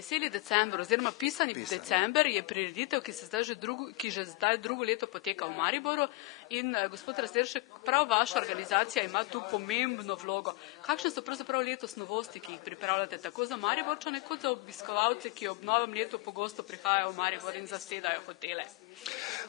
Veseli decembr oziroma pisani, pisani. december je prireditev, ki, zdaj že drugo, ki že zdaj drugo leto poteka v Mariboru in eh, gospod Razderšek, prav vaša organizacija ima tu pomembno vlogo. Kakšne so pravzaprav letos novosti, ki jih pripravljate tako za Mariborčane kot za obiskovalce, ki ob novem letu pogosto prihajajo v Maribor in zasedajo hotele?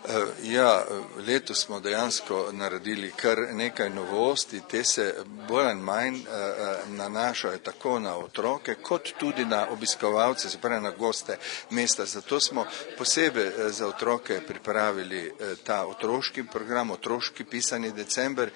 Eh, ja, letos smo dejansko naredili kar nekaj novosti, te se bolj in manj eh, eh, nanašajo tako na otroke, kot tudi na obiskovalce, se pravi na goste mesta. Zato smo posebej za otroke pripravili ta otroški program, otroški pisani december,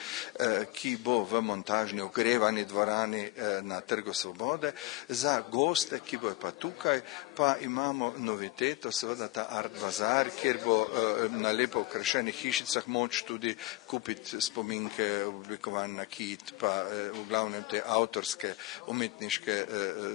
ki bo v montažni ogrevani dvorani na Trgo Svobode. Za goste, ki bojo pa tukaj, pa imamo noviteto, seveda ta Art Bazar, kjer bo Eh, na lepo okrašenih hišicah moč tudi kupiti spominke, oblikovan na kit, pa eh, v glavnem te avtorske umetniške eh,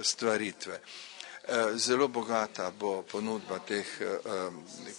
stvaritve. Zelo bogata bo ponudba teh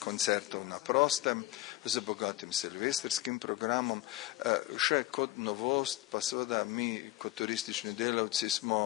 koncertov na prostem, z bogatim silvestrskim programom. Še kot novost, pa seveda mi kot turistični delavci smo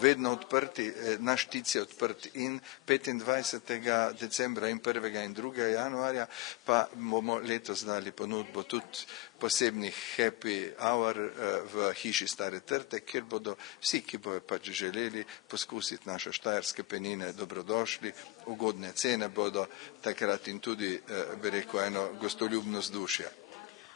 vedno odprti, eh, naš tic je odprt in 25. decembra in 1. in 2. januarja pa bomo letos dali ponudbo tudi posebnih happy hour eh, v hiši Stare Trte, kjer bodo vsi, ki bojo pač želeli poskusiti naše štajerske penine, dobrodošli, ugodne cene bodo takrat in tudi, eh, bi rekel, eno gostoljubno vzdušje.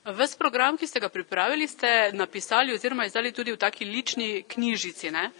Ves program, ki ste ga pripravili, ste napisali oziroma izdali tudi v taki lični knjižici, ne?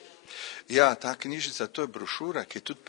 Ja, ta knjižica, to je brošura, ki je tudi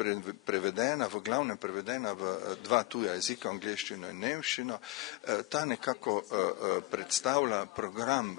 prevedena, v glavnem prevedena v eh, dva tuja jezika, angliščino in nemščino. Eh, ta nekako eh, predstavlja program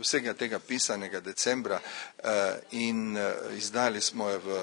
vsega tega pisanega decembra in izdali smo jo v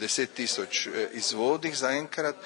deset tisoč izvodih zaenkrat,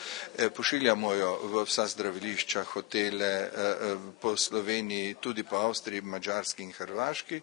pošiljamo jo v vsa zdravilišča, hotele po Sloveniji, tudi po Avstriji, Mačarski in Hrvaški,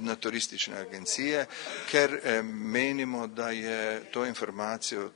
na turistične agencije, ker menimo, da je to informacijo,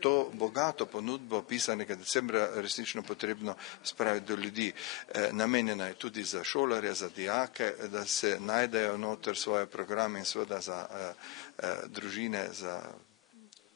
to bogato ponudbo pisanega decembra resnično potrebno spraviti do ljudi. E, namenjena je tudi za šolare, za dijake, da se najdejo noter svoje programe in seveda za e, e, družine, za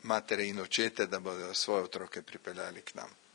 matere in očete, da bodo svoje otroke pripeljali k nam.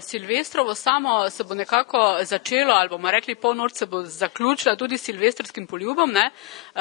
Silvestrovo samo se bo nekako začelo, ali bomo rekli, polnoč se bo zaključila tudi silvestrskim poljubom. Ne?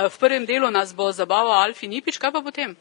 V prvem delu nas bo zabaval Alfi Nipič, kaj pa potem?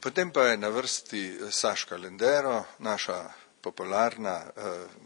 Potem pa je na vrsti Saška Lendero, naša popularna eh,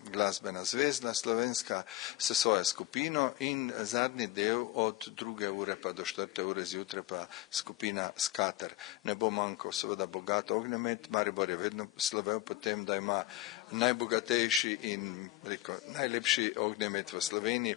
glasbena zvezda slovenska s svojo skupino in zadnji del od druge ure pa do četrte ure zjutraj pa skupina Skater. Ne bo manjkal seveda bogat ognjemet, Maribor je vedno slovel potem, da ima najbogatejši in rekel, najlepši ognjemet v Sloveniji.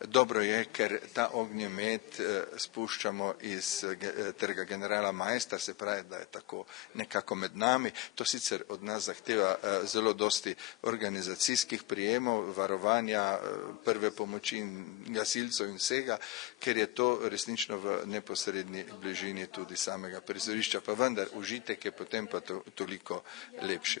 Dobro je, ker ta ognjemet eh, spuščamo iz eh, trga generala Majsta, se pravi, da je tako nekako med nami. To sicer od nas zahteva eh, zelo dosti organizacijskih prijemov, varovanja, prve pomoči in gasilcev in vsega, ker je to resnično v neposrednji bližini tudi samega prizorišča, pa vendar užitek je potem pa to, toliko lepši.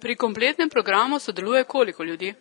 Pri kompletnem programu sodeluje koliko ljudi?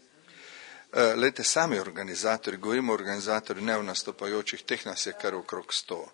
Eh, Lete, sami organizatori, govorimo o organizatorju, ne o nastopajočih, teh nas je kar okrog sto.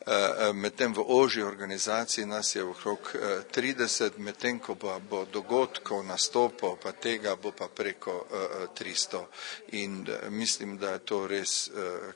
Eh, eh, medtem v ožji organizaciji nas je okrog 30, medtem ko bo, bo dogodkov, nastopov, pa tega bo pa preko 300. In mislim, da je to res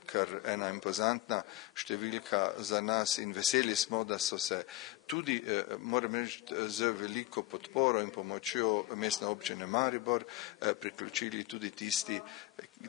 kar ena impozantna številka za nas in veseli smo, da so se tudi, eh, moram reči, z veliko podporo in pomočjo mestne občine Maribor eh, priključili tudi tisti,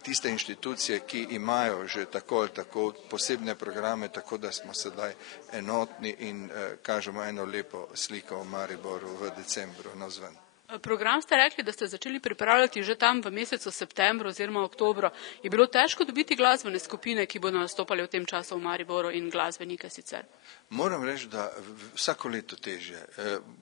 tiste inštitucije, ki imajo že tako ali tako posebne programe, tako da smo sedaj enotni in eh, kažemo eno lepo sliko o Mariboru v decembru na zven. Program ste rekli, da ste začeli pripravljati že tam v mesecu septembru oziroma oktobru. Je bilo težko dobiti glasbene skupine, ki bodo nastopali v tem času v Mariboru in glasbenike sicer? Moram reči, da vsako leto težje. E,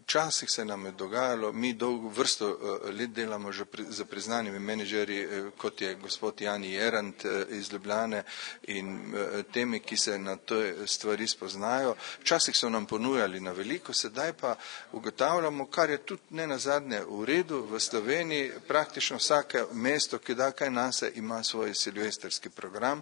včasih se nam je dogajalo, mi dolgo vrsto e, let delamo že za priznanimi menedžeri, e, kot je gospod Jani Jerant iz Ljubljane in temi, ki se na te stvari spoznajo. Včasih so nam ponujali na veliko, sedaj pa ugotavljamo, kar je tudi ne nazadnje v redu, v Sloveniji praktično vsake mesto, ki da kaj nase, ima svoj silvestrski program.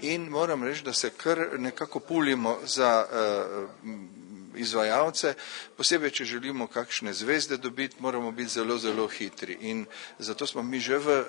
In moram reči, da se kar nekako pulimo za uh, izvajalce, posebej, če želimo kakšne zvezde dobiti, moramo biti zelo, zelo hitri. In zato smo mi že v uh,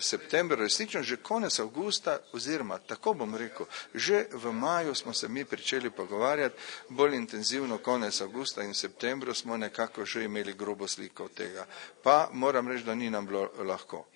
septembru, resnično že konec avgusta, oziroma tako bom rekel, že v maju smo se mi pričeli pogovarjati, bolj intenzivno konec avgusta in septembru smo nekako že imeli grobo sliko tega. Pa moram reči, da ni nam bilo lahko.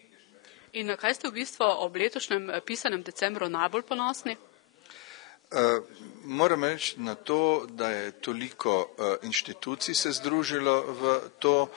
In na kaj ste v bistvu ob letošnjem pisanem decembru najbolj ponosni? Uh, moram reči na to, da je toliko uh, inštitucij se združilo v to,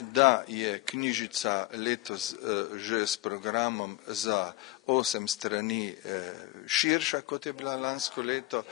da je knjižica letos uh, že s programom za osem strani eh, širša, kot je bila lansko leto,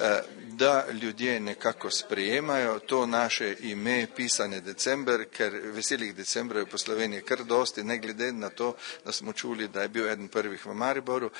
eh, da ljudje nekako sprejemajo to naše ime pisane december, ker veselih decembra je po Sloveniji kar dosti, ne glede na to, da smo čuli, da je bil eden prvih v Mariboru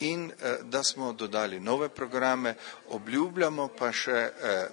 in eh, da smo dodali nove programe, obljubljamo pa še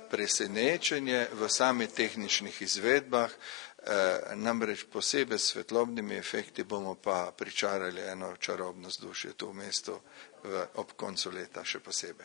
presenečenje v sami tehničnih izvedbah, Eh, namreč posebej s svetlobnimi efekti bomo pa pričarali eno čarobno vzdušje tu v mestu ob koncu leta še posebej.